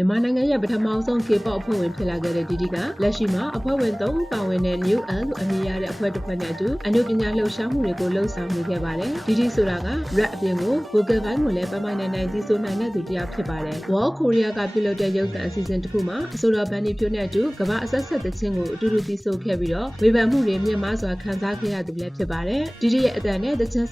မြန်မာနိုင်ငံရဲ့ပထမဆုံး K-pop အဖွဲ့ဝင်ဖြစ်လာခဲ့တဲ့ဒီဒီကလက်ရှိမှာအဖွဲ့ဝင်3ဦးပါဝင်တဲ့ New L လို့အမည်ရတဲ့အဖွဲ့တစ်ဖွဲ့နဲ့အတူအနုပညာလှုပ်ရှားမှုတွေကိုလှုပ်ဆောင်နေခဲ့ပါတယ်ဒီဒီဆိုတာက rap အပြင်ကို vocal ဘိုင်းကိုလည်းပမိုင်နိုင်နိုင်ကြီးစိုးနိုင်တဲ့သူတစ်ယောက်ဖြစ်ပါတယ် World Korea ကပြုလုပ်တဲ့ရုပ်သံအစီအစဉ်တစ်ခုမှာအဆိုတော်ဘန်ဒီဖြိုးနဲ့အတူကမ္ဘာအဆက်ဆက်သချင်းကိုအတူတူတီးဆိုခဲ့ပြီးတော့ဝေဖန်မှုတွေမြင့်မားစွာခံစားခဲ့ရသူလည်းဖြစ်ပါတယ်ဒီဒီရဲ့အတန်နဲ့သချင်း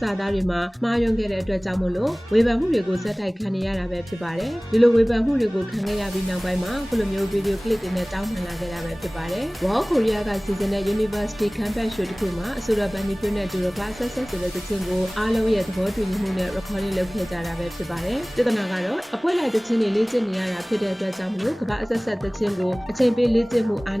စာသားတွေမှာမှားယွင်းခဲ့တဲ့အတွက်ကြောင့်မို့လို့ဝေဖန်မှုတွေကိုစက်တိုက်ခံနေရတာပဲဖြစ်ပါတယ်ဒီလိုဝေဖန်မှုတွေကိုခံခဲ့ရပြီးနောက်ပိုင်းမှာခုလိုမျိုးဗီဒီယိုကလစ်တွေနဲ့တောင်းပန်လာခဲ့တာပဲဖြစ်ပါတယ် World Korea ကစီစဉ်တဲ့ University Campus Show တစ်ခုမှာအဆိုတော်ဘန်ဒီဖြိုးနဲ့အတူကမ္ဘာအဆက်ဆက်ဆိုတဲ့သချင်းကိုအားလုံးရဲ့သဘောတူညီမှုနဲ့ recording လုပ်ခဲ့ကြတာပဲဖြစ်ပါတယ်ပြဿနာကတော့အဖွဲ့လိုက်သချင်းတွေလေ့ကျင့်နေရတာဖြစ်တဲ့အတွက်ကြောင့်မလို့ကမ္ဘာအဆက်ဆက်သချင်းကိုအချိန်ပေးလေ့ကျင့်မှုအား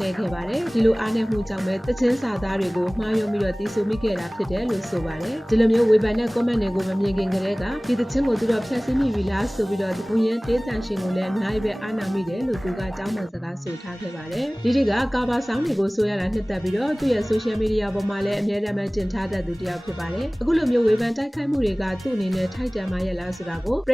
နည်းခဲ့ပါတယ်ဒီလိုအားနည်းမှုကြောင့်ပဲသချင်းစာသားတွေကိုမှားယွင်းပြီးတော့တီးဆိုမိခဲ့တာဖြစ်တယ်လို့ဆိုပါတယ်ဒီလိုမျိုးဝေဖန်တဲ့ comment တွေကိုမမြင်ခင်ကတည်းကဒီသချင်းကိုသူတို့ဖျက်ဆီးမိပြီလားဆိုပြီးတော့ဒီပုံရင်တေးတန်ရှင်ကိုလည်းအများကြီးပဲအားနာမိတယ်လို့သူကအကြောင်းမှန်စကားဆိုထားခဲ့ပါတယ်ဒီဒီကကာဘာဆောင်းတွေကိုဆိုရတာနှစ်သက်ပြီးတော့သူ့ရဲ့ social media ပေါ်မှာလည်းအများတမ်းတင်ထားတတ်သူတစ်ယောက်ဖြစ်ပါတယ်အခုလိုမျိုးဝေဖန်တိုက်ခိုက်မှုတွေကသူ့အနေနဲ့ထိုက်တန်မှရဲ့လားဆိုတာကိုပြ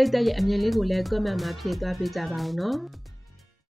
ည်သက်ရဲ့အမြင်လေးကိုလည်း comment မှာဖြေသွားပေးကြပါဦးနော်